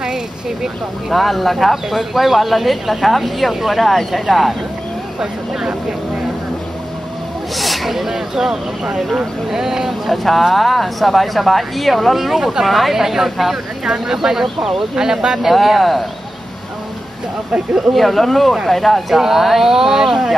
ให้ชีวิตของพี่นั่นแหละครับฝึกไว้วันละนิดนะครับเยี่ยวตัวได้ใช้ได้ไปสุขภาพแข็งแรงชอบถ่ายรูปเออช้าๆสบายๆเอี้ยวแล้วลูดไม้ไปเลยครับอาจารย์เอาไปกระเป๋าอัลบั้มเอเดียวอจะเอาไปก็เอี้ยวแล้วลูดไปด้านซ้าย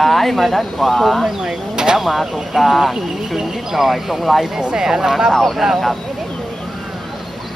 ย้ายมาด้านขวาใหม่ๆนะแล้วมาตรงกลางถึงนิดหน่อยตรงไหล่ผมตรงหางเต่านั่นแหละครับ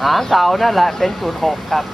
หางเต่านั่นแหละเป็นจุดหกครับ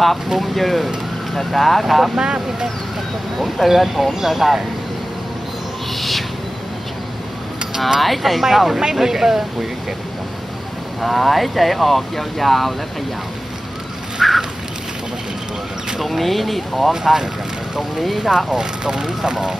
ปรับมุมยืนช้าๆคขอบรับคุณมากพี่เล็กขอบคุณผมเตือนผมนะครับ หายใจทำไมเข้าถึงไม่ลึมีกเบอร์คุยกันเก่งครับๆหายใจออกยาวๆและเขย่าเพราะมันถึงตัวเลยตรงนี้นี่ท้องท่าน ตรงนี้หน้าอก ตรงนี้สมอง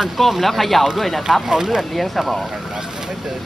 ท่านก้มแล้วเขย่าด้วยนะครับ เอาเลือดเลี้ยงสมองครับไม่ตื่น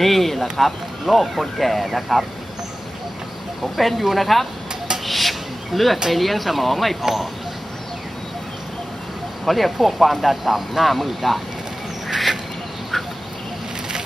นี่แหละครับโรคคนแก่นะครับ ผมเป็นอยู่นะครับ เลือดไปเลี้ยงสมองไม่พอเขาเรียกพวกความดันต่ำหน้ามืดได้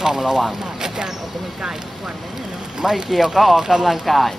ต้องระวังอาจารย์ออกกำลังกายทุกวันเลยเนี่ยเนาะไม่เกี่ยวกับออกกำลังกาย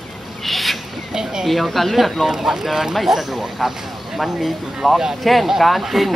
เกี่ยวกับเลือดลมมันเดินไม่สะดวกครับ มันมีจุดล็อก เช่นการกิน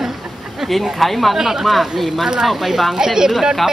กินไขมันมากๆ นี่มันเข้าไปบางเส้นเลือดครับ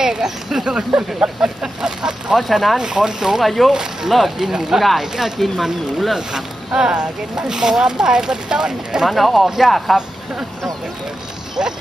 เพราะฉะนั้นคนสูงอายุเลิกกินหมูได้ก็กินมันหมูเลิกครับอ่ากินมันหมูอัมพายเป็นต้น มันเอาออกยากครับ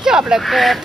ชอบเหลือเกิน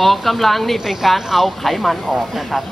ออกกำลังนี่เป็นการเอาไขมันออกนะครับ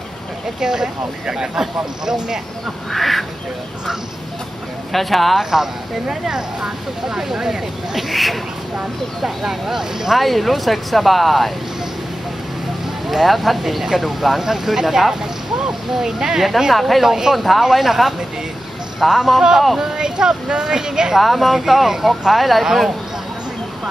จะเจอไหมอยากจะเข้าความลงเนี่ย ช้าๆครับ เห็นไหมเนี่ยสารสุกหลังแล้วเนี่ยสารสุกจะหลังแล้วให้รู้สึกสบาย แล้วท่านดีดกระดูกหลังท่านขึ้นอานะคจารัรบย์ชอบเงยหน้าเหยียดน้ำหนักให้ลงต้นเท้าไว้นะครับ ไม่ดี ตามองชตอรบงเงยชอบเงยอย่างเงี้ยตามองตรงอกขายไหลพึ่ง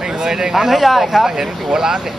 ไม่เคยได้ไงทำให้ได้ครับ เห็นหัวร้านเนี่ย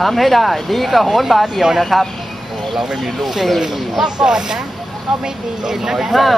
ทำให้ได้ ดีกระโหนบาเดียวนะครับ โอ้เราไม่มีลูกสี่เลยเมื่อก่อนนะ ก็ไม่ดีนะห้า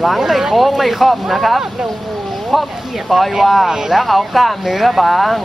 หลังไม่โค้งไม่ค่อมนะครับโอ้โหพบปล่อยวางแล้วเอากล้ามเนื้อบาง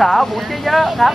สาวๆหมุนเยอะๆครับ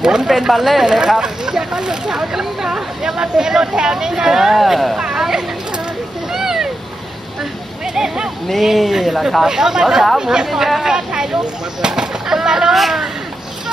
หมุนเป็นบัลเล่ต์เลยครับอย่ามาหลุดแถวนี้นะอย่ามาเทหลุดแถวนี้นะเออไม่ได้แล้วนี่แหละครับสาวๆหมุนเยอะถ่ายรูปคุณมาดูๆ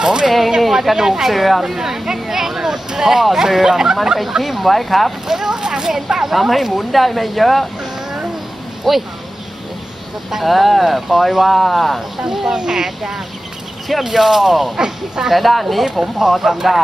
ผมเองนี่กระดูกเสื่อมกางเกงหลุดเลยข้อเสื่อมมันไปทิ่มไว้ครับไม่รู้อยากเห็นเปล่าทำให้หมุนได้ไม่เยอะ อุ้ยเออปล่อยวางตั้งกล้องหาอาจารย์เชื่อมโยงแต่ด้านนี้ผมพอทำได้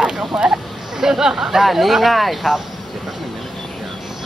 ด้านนี้ง่ายครับ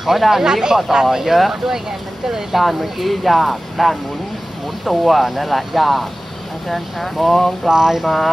เพราะด้านนี้ข้อต่อเยอะด้วยไงมันก็เลยด้านเมื่อกี้ยาก ด้านหมุนหมุนตัวนั่นแหละยากอาจารย์คะมองปลายไม้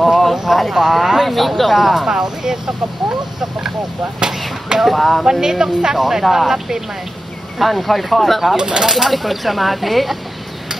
มองท้องฟ้าไม่มีกล่องสกงระข้างเป๋าพี่เอสกปรกสกปรกวะเดี๋ยวฝ่ามือวันนี้ต้องซักหน่อยมีสองต้อนด้านรับปีใหม่ ท่านค่อยๆครับแล้วท่านฝึกสมาธิ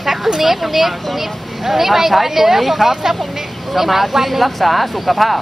ซักพรุ่งนี้พรุ่งนี้พรุ่งนี้พรุ่งนี้ไปใช้วันตัวนึงนี้ครับซักพรุ่งนี้พสรุ่งนี้มาไปวัธินหนึงรักษาสุขภาพ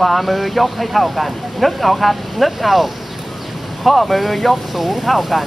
ฝ่ามือยกให้เท่ากัน นึกเอาครับ นึกเอา ข้อมือยกสูงเท่ากัน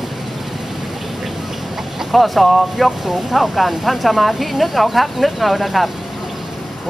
ข้อศอกยกสูงเท่ากัน ท่านสมาธินึกเอาครับ นึกเอานะครับ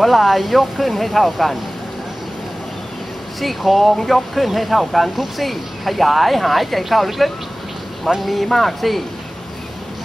หัวไหล่ยกขึ้นให้เท่ากัน ซี่โครงยกขึ้นให้เท่ากันทุกซี่ขยายหายใจเข้าลึกๆ มันมีมากซี่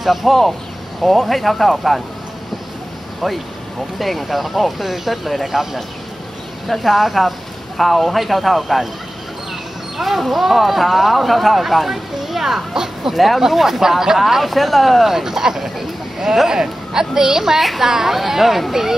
สะโพกโค้งให้เท่าๆกัน เฮ้ย ผมเด้งกับสะโพกตื้อตึ๊ดเลยนะครับนั่นช้าๆครับ เข่าให้เท่าๆกัน ข้อเท้าเท่าๆกัน แล้วนวดฝ่าเท้าเสียเลยหนึ่ง อาตีมาสายหนึ่งอาตี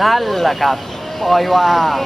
นั่นแหละครับปล่อยวาง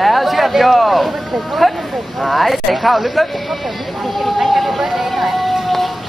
แล้วเชื่อมโยงฮึดหายใจเข้าลึกๆ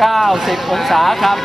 90 องศาครับ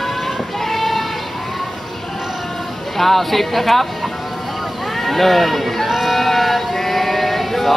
90 นะครับ1 2 3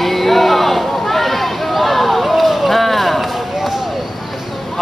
4 5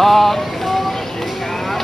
ออก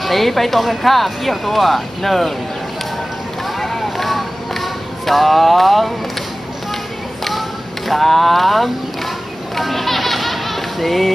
ตีไปตรงกันข้ามเกี่ยวตัว1 2สามสี่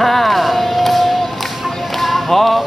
ห้าหก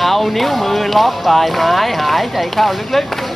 เอานิ้วมือล็อกปลายไม้หายใจเข้าลึกๆ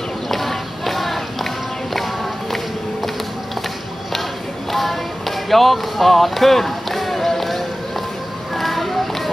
ยกปอดขึ้น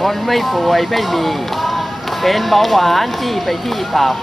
คนไม่ป่วยไม่มี เป็นเบาหวานจี้ไปที่ตับ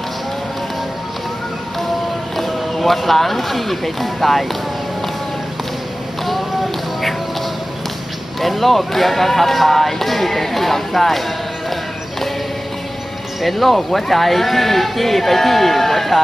ปวดหลังจี้ไปที่ไต เป็นโรคเกี่ยวกับขับถ่ายจี้ไปที่ลำไส้เป็นโรคหัวใจที่จี้ไปที่หัวใจ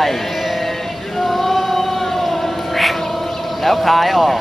แล้วคลายออก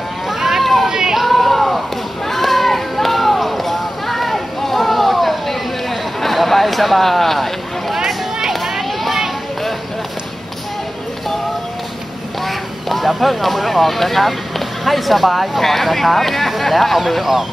ส บายสบายอย่าเพิ่งเอามือออกนะครับ ให้สบายก่อนนะครับ แล้วเอามือออก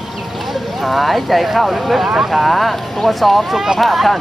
หายใจเข้าลึกๆช้าๆตรวจสอบสุขภาพท่าน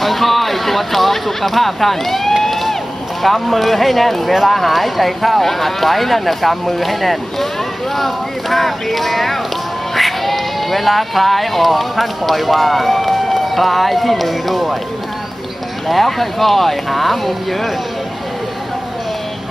ค่อยๆ ตรวจสอบสุขภาพท่าน กำมือให้แน่น เวลาหายใจเข้าอัดไว้นั่นนะกำมือให้แน่นรอบ25ปีแล้ว เวลาคลายออกท่านปล่อยวาง คลายที่มือด้วย แล้วค่อยๆหามุมยืน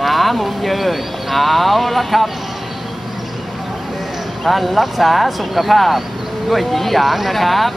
หามุมยืน เอาละครับ ท่านรักษาสุขภาพด้วยหญิงหยางนะครับ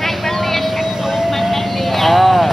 ให้มันเรียนกันสูงมันเรียนเออ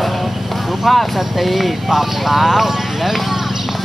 สุภาพสตรีปรับเท้าแล้ว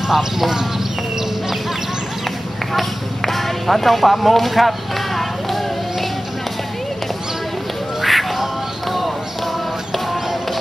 ปรับมุม ท่านต้องปรับมุมครับ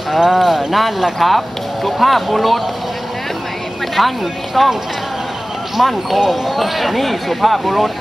เออนั่นแหละครับ สุภาพบุรุษท่านต้องมั่นคง นี่สุภาพบุรุษ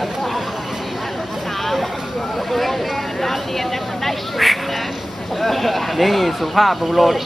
นี่สุภาพบุรุษ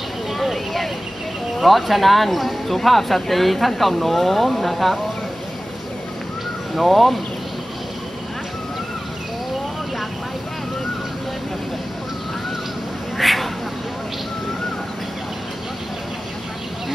เพราะฉะนั้นสุภาพสตรีท่านต้องโน้มนะครับ โน้ม โอ้อยากไปแย่เดินเดินเดิ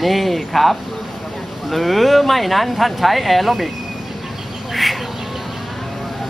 นี่ครับ หรือไม่นั้นท่านใช้แอโรบิก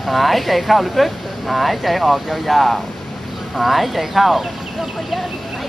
หายใจเข้าลึกๆหายใจออกยาวๆ หายใจเข้า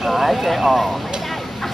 หายใจออก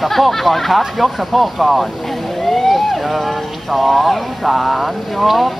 สะโพกก่อนครับ ยกสะโพกก่อนหนึ่งสองสามยก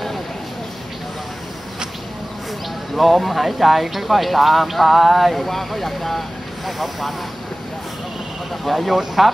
ลมหายใจค่อยๆตามไปว่าเขาอยากจะให้เขาฝันอย่าหยุดครับ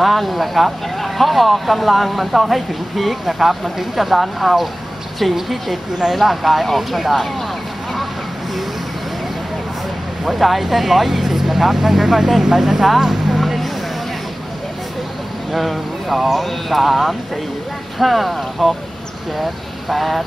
นั่นแหละครับเพราะออกกำลังมันต้องให้ถึงพีคนะครับ มันถึงจะดันเอาสิ่งที่ติดอยู่ในร่างกายออกมาได้ หัวใจเต้น 120 นะครับท่านค่อยๆเต้นไปช้าๆหนึ่งสองสามสี่ห้าหกเจ็ดแปด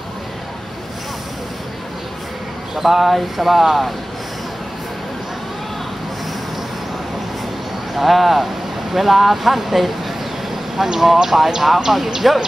สบายสบายอ่า เวลาท่านติดท่านงอปลายเท้าก็เยอะ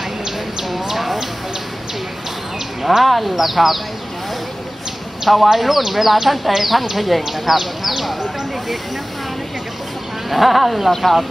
นั่นแหละครับถ้าวัยรุ่นเวลาท่านเตะท่านเขย่งนะครับนั่นแหละครับ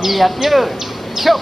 เหยียดยืดชุบ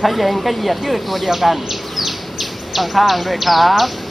เขย่งก็เหยียดยืดตัวเดียวกัน ข้างๆด้วยครับ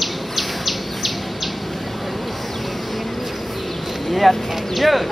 เหยียดยืด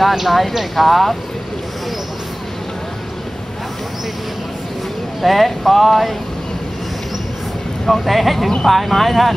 ด้านในด้วยครับเตะปล่อยต้องเตะให้ถึงปลายไม้ท่าน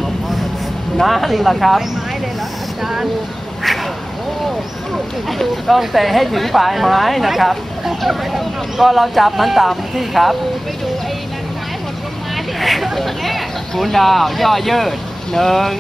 นั่นแหละครับไม้เลยเหรออาจารย์ต้องเตะให้ถึงปลายไม้นะครับ ก็เราจับมันต่ำที่ครับไปดูไอ้นั่นไม้หมดลงมาที่ถึงเนี่ยคุณดาวย่อยืด หนึ่ง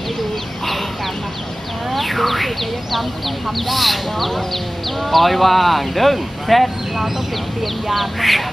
ไปดูกายกรรมมาดูสิกายกรรมที่มันทำได้เนาะปล่อยวาง ดึงเช็ดเราต้องเป็นเตียนยามบ้างแหละ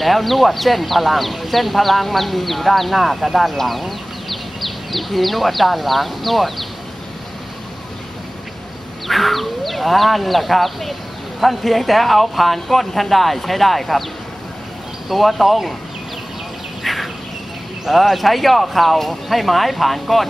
แล้วนวดเส้นพลัง เส้นพลังมันมีอยู่ด้านหน้ากับด้านหลัง วิธีนวดด้านหลัง นวดอันแหละครับ ท่านเพียงแต่เอาผ่านก้นท่านได้ใช้ได้ครับ ตัวตรง เออใช้ย่อเข่าให้ไม้ผ่านก้น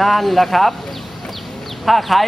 นั่นแหละครับ ถ้าใคร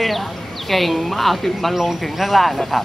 เก่งมาเอาถึงมันลงถึงข้างล่างนะครับ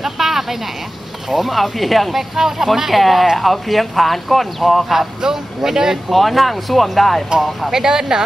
แล้วป้าไปไหนอะ ผมเอาเพียงไปเข้าธรรมะคนแก่เอาเพียงผ่านก้นพอครับลุงไปเดิน พอนั่งส้วมได้พอครับ ไปเดินเหรอ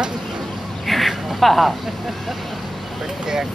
เป็นแกง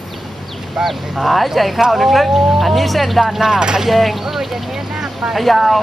บ้านให้หายใจเข้าลึกๆ อันนี้เส้นด้านหน้าขยเยง เอออย่างนี้น่าไปขยาว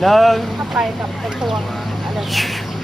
หนึ่งถ้าไปกับกระทรวงอะไร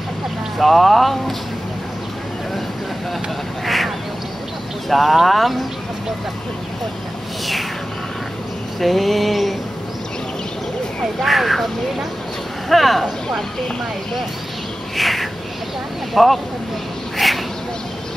พัฒนาสองสามตำบลแบบถึงคนน่ะสี่ใครได้ตอนนี้นะห้าขวัญปีใหม่ด้วยอาจารย์เนี่ยพบ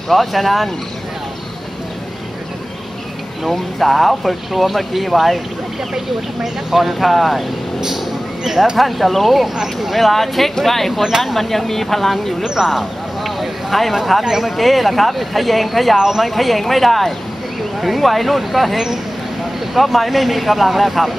เพราะฉะนั้นหนุ่มสาวฝึกตัวเมื่อกี้ไว้ จะไปอยู่ทำไมนะค่อนข้าง แล้วท่านจะรู้เวลาเช็คว่าไอ้คนนั้นมันยังมีพลังอยู่หรือเปล่า ให้มันทำอย่างเมื่อกี้แหละครับขยเยงขยาวมันขยเยงไม่ได้ ถึงวัยรุ่นก็เฮงก็ไม่ไม่มีกำลังแล้วครับ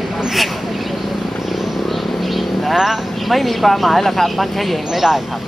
นะฮะไม่มีความหมายแล้วครับ มันขยเยงไม่ได้ครับ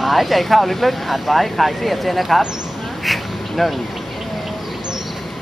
หายใจเข้าลึกๆอัดไว้คลายเครียดเช่นนะครับหนึ่ง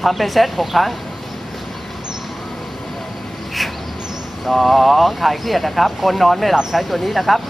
ทำเป็นเซตหกครั้ง สองคลายเครียดนะครับ คนนอนไม่หลับใช้ตัวนี้นะครับ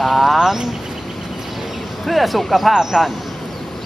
สามเพื่อสุขภาพท่าน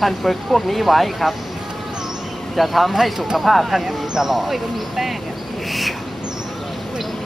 ท่านฝึกพวกนี้ไว้ครับ จะทำให้สุขภาพท่านดีตลอดกล้วยก็มีแป้งอะ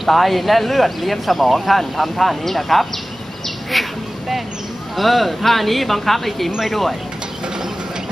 ไตและเลือดเลี้ยงสมองท่านทำท่านี้นะครับกล้วยก็มีแป้งมีเออ ท่านี้บังคับไอ้จิ๋มไว้ด้วย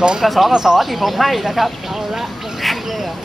ตรงกระสอกระสอที่ผมให้นะครับ เอาละตรงนี้เลยเหรอ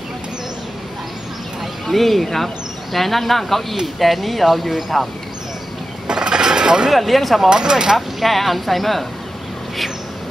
นี่ครับ แต่นั่นนั่งเก้าอี้ แต่นี้เรายืนทำเอาเลือดเลี้ยงสมองด้วยครับ แก้อัลไซเมอร์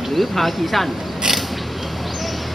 หรือพาร์กินสัน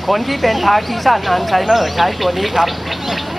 คนที่เป็นพาร์กินสันอัลไซเมอร์ใช้ตัวนี้ครับ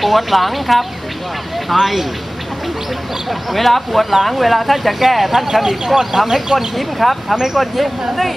ปวดหลังครับไตเวลาปวดหลังเวลาท่านจะแก้ท่านขมิบก้นทำให้ก้นยิ้มครับทำให้ก้นยิ้มนี่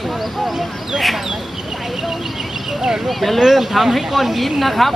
เออลูกอย่าลืมทำให้ก้นยิ้มนะครับ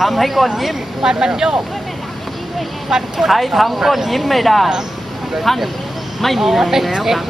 ทำให้ก้นยิ้มฟันมันโยกฟันคุดใครทำก้นยิ้มไม่ได้ ท่านไม่มีแรงแล้วครับ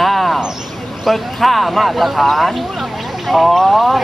อ้าวฝึกท่ามาตรฐานของ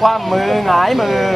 คว่ำมือหงายมือ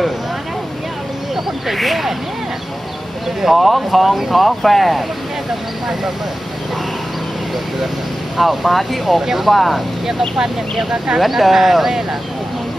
ก็คนใส่ด้วยเนี่ยท้องทองท้องแฝดแม่ตรงนั้ นฟันเอามาที่อกดูบ้างเดียวกับฟันอย่างเดียวกับเหมือนเดิมด้วยเหรอ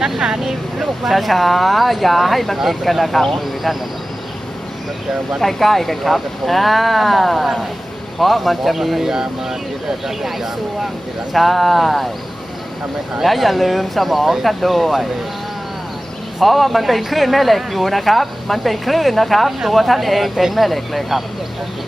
นักขานี่ลูกว่าช้าๆอย่าให้มันติดกันนะครับมือท่านน่ะมันจะวันใกล้ๆกันครับอ่าเพราะมันจะมีพยายามมาที่แรกก็พยายามทีหลังใช่ ทำไม่หายแล้วอย่าลืมสมองท่านด้วยเพราะว่ามันเป็นคลื่นแม่เหล็กอยู่นะครับ มันเป็นคลื่นนะครับ ตัวท่านเองเป็นแม่เหล็กเลยครับ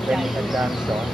เป็นอาจารย์สอน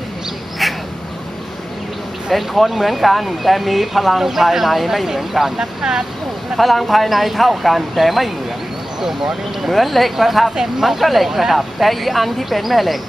เป็นคนเหมือนกัน แต่มีพลังภายในไม่เหมือนกัน ราคาถูกพลังภายในเท่ากันแต่ไม่เหมือนตัวหมอนี่เหมือนเหล็กนะครับ มันก็เหล็กนะครับ แต่อีอันที่เป็นแม่เหล็ก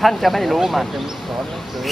ท่านจะไม่รู้มันจะสอนหนังสือ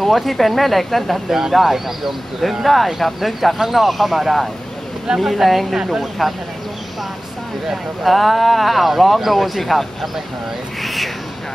ตัวที่เป็นแม่เหล็กนั่นท่านดึงได้ครับ ดึงได้ครับ ดึงจากข้างนอกเข้ามาได้ มีแรงดึงดูดครับทีแรกเขาอ่าอ้าวลองดูสิครับถ้าไม่หาย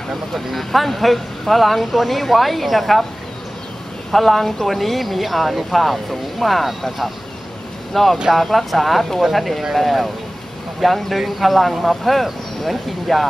แล้วมันก็ดีท่านฝึกพลังตัวนี้ไว้นะครับ พลังตัวนี้มีอานุภาพสูงมากนะครับ นอกจากรักษาตัวท่านเองแล้ว ยังดึงพลังมาเพิ่มเหมือนกินยา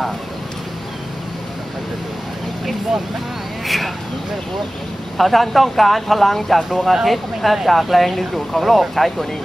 ถ้าท่านต้องการพลังจากดวงอาทิตย์จากแรงดึงดูดของโลกใช้ตัวนี้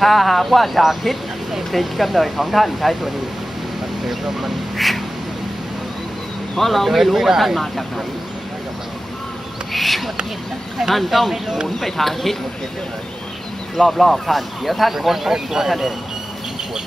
ถ้าหากว่าจากทิศติดกำเนิดของท่านใช้ตัวนี้มัน เสียแล้วมันเพราะเราไม่รู้ว่าท่านมาจากไหนหมดหินนะใครท่านต้องไม่หรู้มุนไปทางทิศมันเกิดที่ไหนรอบๆท่าน เดี๋ยวท่านค้นพบตัวท่านเองปวด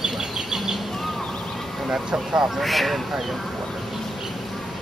ขนาดชอบชอบนะเล่นไพ่ยังปวด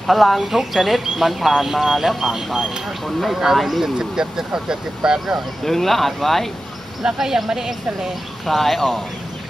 พลังทุกชนิดมันผ่านมาแล้วผ่านไป คนไม่ตายนี่เจ็ดสิบเจ็ดจะเข้าเจ็ดสิบแปดแล้วดึงแล้วอัดไว้ แล้วก็ยังไม่ได้เอ็กซเรย์คลายออก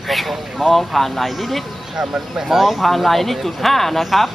ก็คงมองผ่านไหลนิดถ้ามันไม่ๆมองผ่านไหลนี่จุดห้านะครับ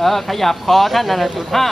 เออขยับคอท่านนั่นนะจุดห้า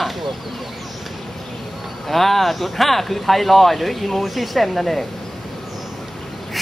อ่าจุดห้าคือไทรอยด์หรืออิมูซิสเซมนั่นเอง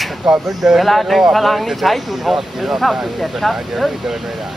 แต่ก่อนมันเดินเวลาดึงได้รอบพลังนี่ใช้จุดหกกี่ดึงรอบเข้าจุดเจ็ดครับเดี๋ยวนี้เดินไม่ได้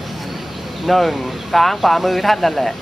หนึ่งกลางฝ่ามือท่านนั่นแหละ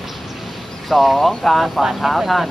สองกลางฝ่าเท้าท่าน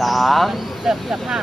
สามเสื้อเสื้อผ้า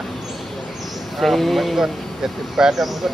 สี่มันก็เจ็ดสิบแปดแล้วมันก็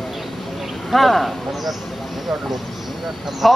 ห้ามันก็มันก็หลุดมันก็ธร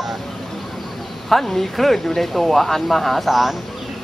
ท่านมีคลื่นอยู่ในตัวอันมหาศาล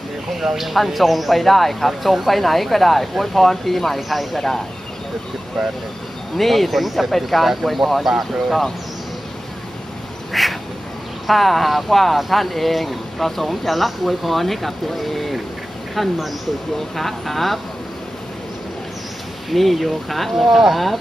นี่ของเรายังท่านทรงไปได้ครับทรงไปไหนก็ได้อวยพรปีใหม่ใครก็ได้เจ็ดสิบแปดเนี่ยนี่ถึงจะเป็นการอวยพรที่ถูกต้องถ้าหากว่าท่านเองประสงค์จะรับอวยพรให้กับตัวเอง ท่านหมันฝึกโยคะครับ นี่โยคะนะครับ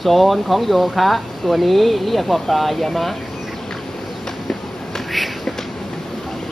โซนของโยคะ ตัวนี้เรียกว่าปลายามะ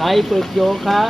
ใครฝึกโยคะ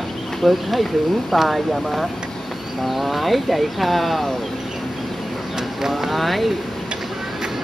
ฝึกให้ถึงปลายามะหายใจเข้าไว้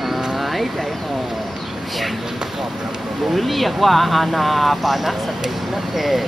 หายใจออกก่อนมันชอบรับหรือเรียกว่าอานาปานสตินั่นเอง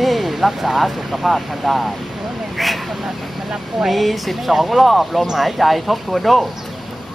นี่รักษาสุขภาพท่านได้โอ้เลยคนละมันรับป่วยมี 12 รอบลมหายใจทบทวนดู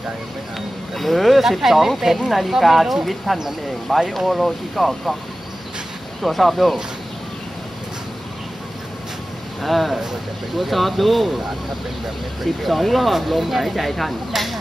ใจไม่เอาหรือ 12 เข็มนาฬิกาชีวิตท่านนั่นเองไบโอโลจิก็ก็ ตรวจสอบดู เออ ตรวจสอบดู ถ้าเป็นแบบนี้ไป12รอบลมหายใจท่านได้ไหม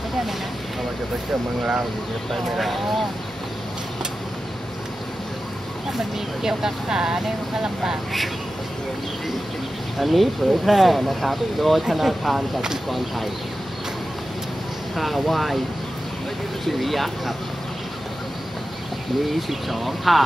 ไม่ได้ไหมนะถ้าเราจะไปเที่ยวเมืองลาวอยู่จะไปไม่ได้อ๋อถ้ามันมีเกี่ยวกับขาเนี่ยมันก็ลำบาก อันนี้เผยแพร่นะครับ โดยธนาคารกสิกรไทยค่าไหว้สุริยะครับ มี 12ท่า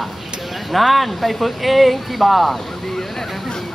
นั่นไปฝึกเองที่บ้าน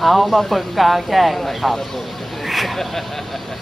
เอามาฝึกกลางแจ้งนะครับ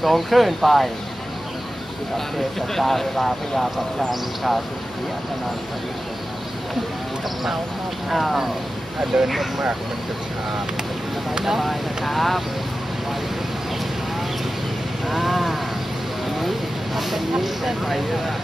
ส่งคลื่นไปสัพเพสัตตาเวลาพยาปัจจานิกาสุขีอัตนันทริเมาเมาอ้าวถ้าเดินมากๆมันจะชามันจะสบายสบายนะครับอ่าอันนี้อันนี้ไปเยอะ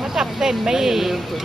ถ้าจับ เส้นไม่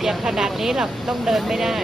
อย่างขนาดนี้หรอกต้องเดินไม่ได้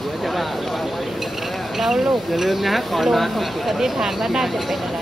เดี๋ยวจะว่าแล้วลูกอย่าลืมนะฮะก่อนลุงมาสันนิษฐานว่าน่าจะเป็นอะไร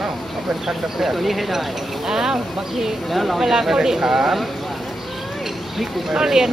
อ้าวเขาเป็นทันตแพทย์ตัวนี้ให้ได้ อ้าวบางทีแล้วเราเวลาไม่เขาได้เรียนถามนี่กูเขาเรียน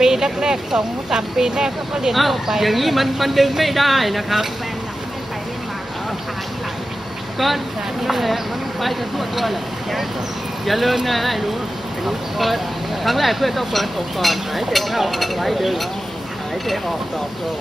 ปีแรกๆสองสามปีแรกเขาก็เรียนอ้าวทั่วไป อย่างนี้มันมันดึงไม่ได้นะครับ ก็นั่นแหละมันไปจะทั่วตัวแหละอย่าลืมนะไอ้หนูไอ้หนูเปิดครั้งแรกเพื่อนต้องเปิดอกก่อนหายใจเข้าอัดไว้ดึงหายใจออกตอกตรง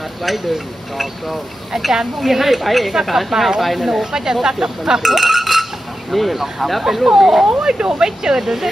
อัดไว้ดึงตอกตรงอาจารย์พวกที่นี้ให้ไปเอกสารที่ให้ไปนั่นแหละหนูก็จะซักกระเป๋า นี่แล้วเป็นรูโอ้ปนี้ยดูไม่เจอดูสิ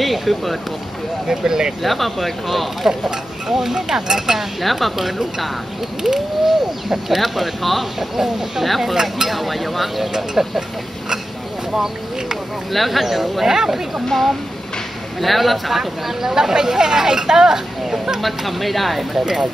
นี่คือเปิดอกนี่เป็นเหล็กแล้วมาเปิดคอ โอ้ยไม่หนักอาจารย์แล้วมาเปิดลูกตาโอ้โหแล้วเปิดท้องโอ้ต้องแล้วใช้เปิแรดงที่อวัยวะแล้วท่านจะรู้ว่าแล้วพี่ก็มอมแล้วรักษาตรงนั้นต้องไปแช่ไฮเตอร์ มันทำไม่ได้ มันแก้ครับ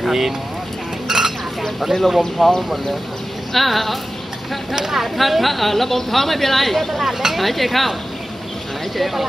ตอนนี้เราบมท้องหมดเลยอ่าเอา ถ้าถ้าถ้าถ้าเอ่อระบบท้องไม่เป็นไรตลาดเลยหายใจเข้า หายใจออก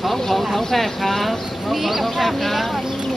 ท้องของท้องแฝกครับท้องของท้องแฝกครับ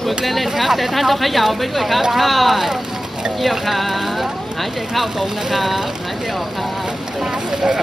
ฝึกเล่นๆครับ แต่ท่านต้องเขย่าไปด้วยครับใช่เกี่ยวครับหายใจเข้าตรงนะครับหายใจออกครับ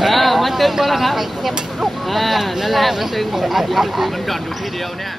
อ่ามันตึงหมดแล้วครับเข็มลูกอ่านั่นแหละมันตึงหมดเดี๋ยวมันตึงมันหย่อนอยู่ที่เดียวเนี่ย